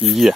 Є.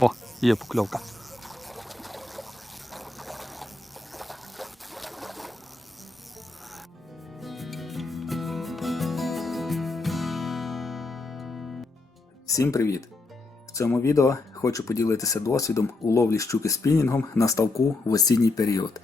О, є покльовка. Всім привіт! В цьому відео хочу поділитися досвідом у ловлі щуки спінінгом на ставку в осінній період.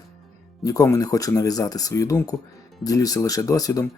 Нікому не хочу нав'язати свою думку, ділюся лише досвідом,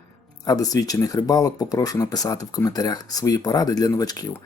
а досвідчених рибалок попрошу написати в коментарях свої поради для новачків.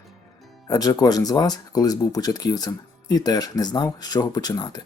Адже кожен з вас колись був початківцем і теж не знав, з чого починати.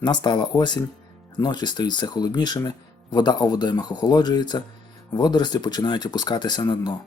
Настала осінь, ночі стають все холоднішими, вода у водоймах охолоджується, водорості починають опускатися на дно,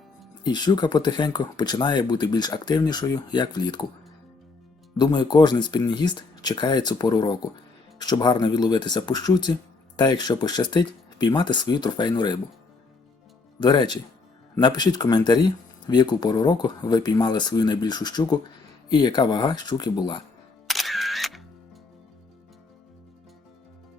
і щука потихеньку починає бути більш активнішою, як влітку. Думаю, кожен спіннінгіст чекає цю пору року, щоб гарно відловитися по щуці та, якщо пощастить, впіймати свою трофейну рибу. До речі, напишіть коментарі, в яку пору року ви піймали свою найбільшу щуку і яка вага щуки була.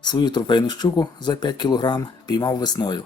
Свою трофейну щуку за 5 кг піймав весною.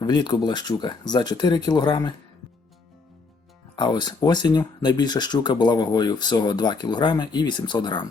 Влітку була щука за 4 кг. А ось осінню найбільша щука була вагою всього 2 кг і 800 г.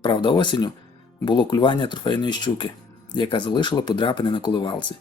Правда, осінню було клювання трофейної щуки, яка залишила подряпини на коливалці.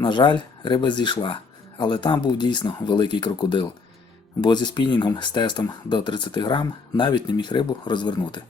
На жаль, риба зійшла, але там був дійсно великий крокодил, бо зі спінінгом з тестом до 30 грам навіть не міг рибу розвернути.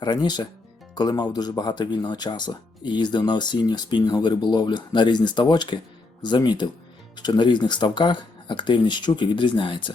Раніше, коли мав дуже багато вільного часу і їздив на осінню спінінгову риболовлю на різні ставочки, замітив, що на різних ставках активність щуки відрізняється.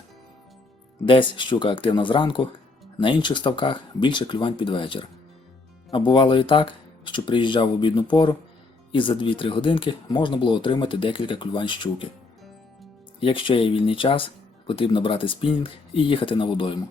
Десь щука активна зранку, на інших ставках більше клювань під вечір. А бувало і так, що приїжджав в обідну пору, і за 2-3 годинки можна було отримати декілька клювань щуки. Якщо є вільний час, потрібно брати спінінг і їхати на водойму.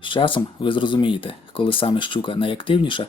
З часом ви зрозумієте, коли саме щука найактивніша,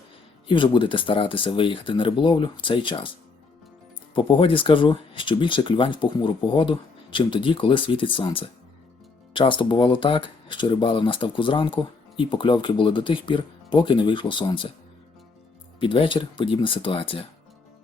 і вже будете старатися виїхати на риболовлю в цей час. По погоді скажу, що більше клювань в похмуру погоду, чим тоді, коли світить сонце. Часто бувало так, що рибалив на ставку зранку, і покльовки були до тих пір, поки не вийшло сонце. Під вечір подібна ситуація.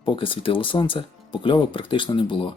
Поки світило сонце, покльовок практично не було,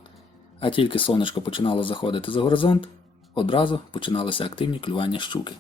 а тільки сонечко починало заходити за горизонт, одразу починалися активні клювання щуки.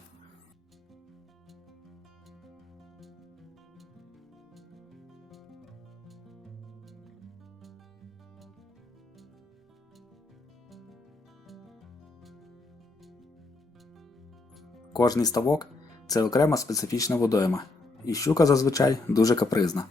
Кожний ставок це окрема специфічна водойма, і щука зазвичай дуже капризна.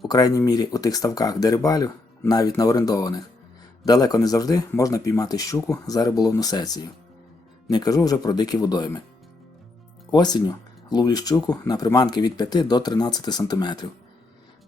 По крайній мірі у тих ставках, де рибалю, навіть на орендованих, далеко не завжди можна піймати щуку за риболовну сесію. Не кажу вже про дикі водойми. Осінню ловлю щуку на приманки від 5 до 13 см.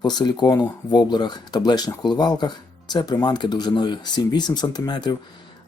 По силікону, воблерах та блешнях коливалках це приманки довжиною 7-8 см,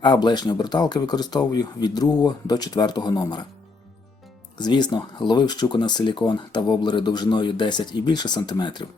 а блешні оберталки використовую від 2 до 4 номера. Звісно, ловив щуку на силікон та воблери довжиною 10 і більше сантиметрів,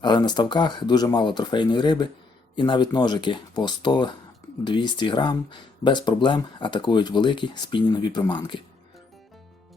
але на ставках дуже мало трофейної риби і навіть ножики по 100-200 грам без проблем атакують великі спінінгові приманки.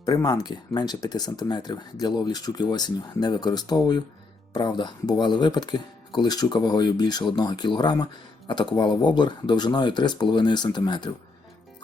Приманки менше 5 см для ловлі щуки осінню не використовую. Правда, бували випадки, коли щука вагою більше 1 кг атакувала воблер довжиною 3,5 см.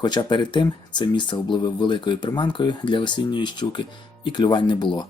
Хоча перед тим це місце обливив великою приманкою для осінньої щуки і клювань не було.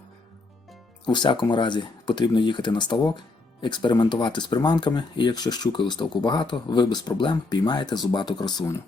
У всякому разі, потрібно їхати на ставок, експериментувати з приманками, і якщо щуки у ставку багато, ви без проблем піймаєте зубату красуню.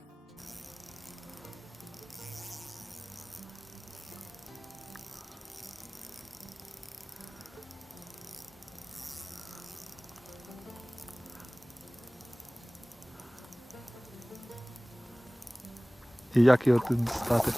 І як його тут достати?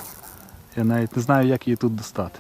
Я навіть не знаю, як її тут достати.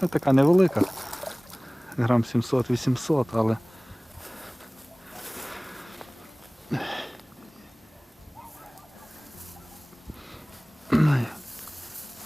Це така невелика. Грам 700-800, але.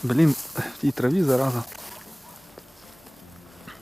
Блін, в тій траві зараза.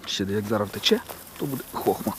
Ще як зараз втече, то буде хохма.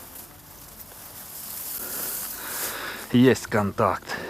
Єсть контакт.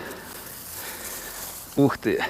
Ух ти,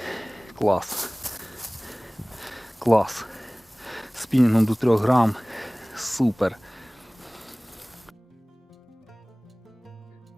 клас. Клас. спінінгом до 3 грам. Супер.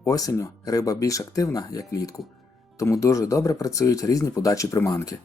Осінню риба більш активна, як влітку, тому дуже добре працюють різні подачі приманки.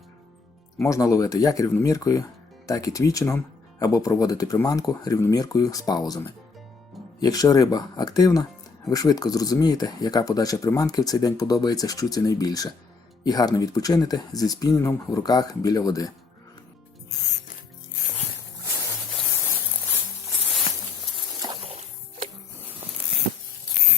Можна ловити як рівноміркою, так і твічингом, або проводити приманку рівноміркою з паузами. Якщо риба активна, ви швидко зрозумієте, яка подача приманки в цей день подобається щуці найбільше, і гарно відпочинете зі спінінгом в руках біля води.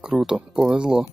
Круто, повезло.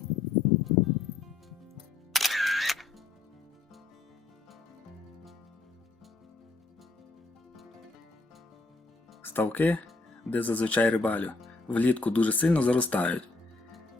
Ставки, де зазвичай рибалю, влітку дуже сильно заростають.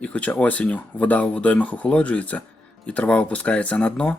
І хоча осінню вода у водоймах охолоджується і трава опускається на дно,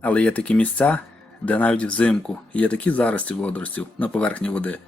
але є такі місця, де навіть взимку є такі зарості водоростів на поверхні води,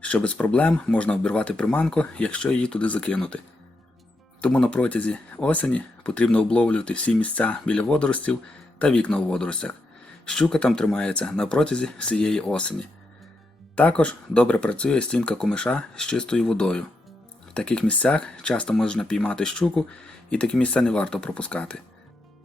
що без проблем можна обірвати приманку, якщо її туди закинути. Тому на протязі осені потрібно обловлювати всі місця біля водоростів та вікна у водоростях. Щука там тримається на протязі всієї осені. Також добре працює стінка комиша з чистою водою. В таких місцях часто можна піймати щуку, і такі місця не варто пропускати.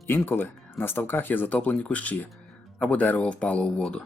Інколи на ставках є затоплені кущі або дерево впало у воду.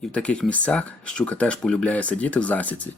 І в таких місцях щука теж полюбляє сидіти в засіці.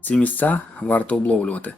Ці місця варто обловлювати,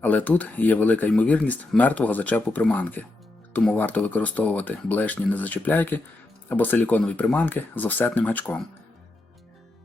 але тут є велика ймовірність мертвого зачепу приманки, тому варто використовувати блешні незачепляйки або силіконові приманки з офсетним гачком.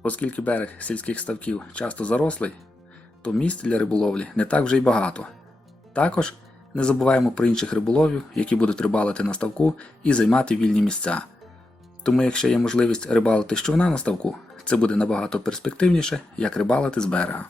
Оскільки берег сільських ставків часто зарослий, то місць для риболовлі не так вже й багато. Також не забуваємо про інших риболовів, які будуть рибалити на ставку і займати вільні місця. Тому, якщо є можливість рибалити з на ставку, це буде набагато перспективніше, як рибалити з берега.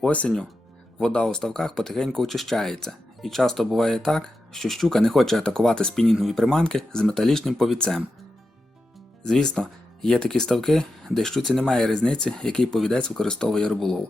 Осінню вода у ставках потихеньку очищається, і часто буває так, що щука не хоче атакувати спінінгові приманки з металічним повідцем. Звісно, є такі ставки, де щуці немає різниці, який повідець використовує риболов.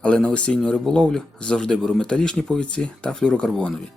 Але на осінню риболовлю завжди беру металічні повідці та флюрокарбонові.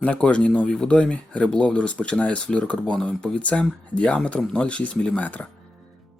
На кожній новій водоймі риболовлю розпочинаю з флюрокарбоновим повідцем діаметром 0,6 мм.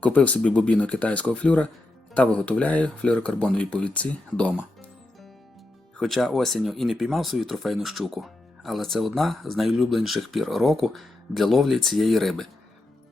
Купив собі бобіну китайського флюра та виготовляю флюрокарбонові повідці дома. Хоча осінню і не піймав свою трофейну щуку, але це одна з найулюбленіших пір року для ловлі цієї риби.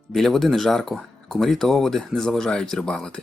Біля води не жарко, комарі та оводи не заважають рибалити.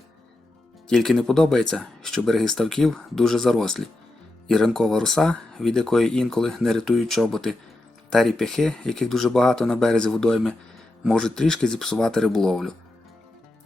Тільки не подобається, що береги ставків дуже зарослі, і ранкова роса, від якої інколи не рятують чоботи, та ріп'яхи, яких дуже багато на березі водойми, можуть трішки зіпсувати риболовлю.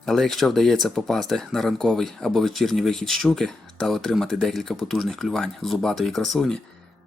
Але якщо вдається попасти на ранковий або вечірній вихід щуки та отримати декілька потужних клювань зубатої красуні,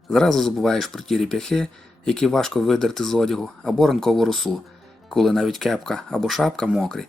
зразу забуваєш про ті ріп'яхи, які важко видерти з одягу, або ранкову росу, коли навіть кепка або шапка мокрі.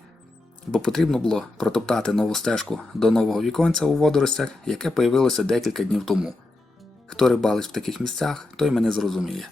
Бо потрібно було протоптати нову стежку до нового віконця у водоростях, яке появилося декілька днів тому. Хто рибалить в таких місцях, той мене зрозуміє.